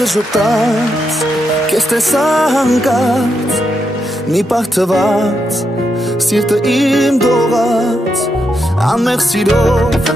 Հատը ժպտած, կես տեսա հանկած Մի պահ թված, սիրտը իմ դողած Անմեղ սիրով,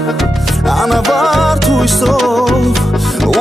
անավարդ հույսով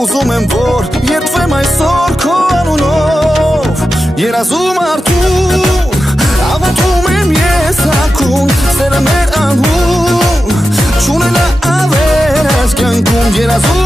Ուզում եմ, որ երդվեմ այսօր քո անունով Երազում արդուն, աղոթում եմ ես հակուն Սերը մեր անհուն, չունենա ավերած կյանքում Երազում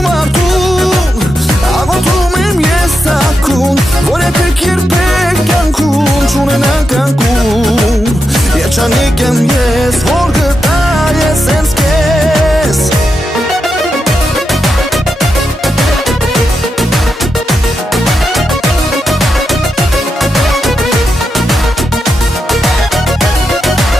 Երջանիկ եմ ես, որ գտա ես ինձ կես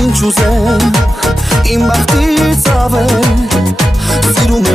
ինչ ուզեմ իմ բախտից ավել սիրում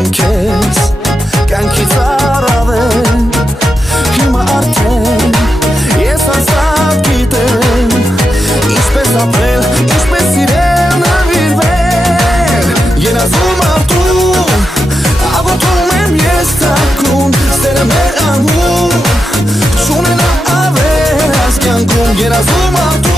ավերած կյանքում երազում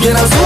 get us.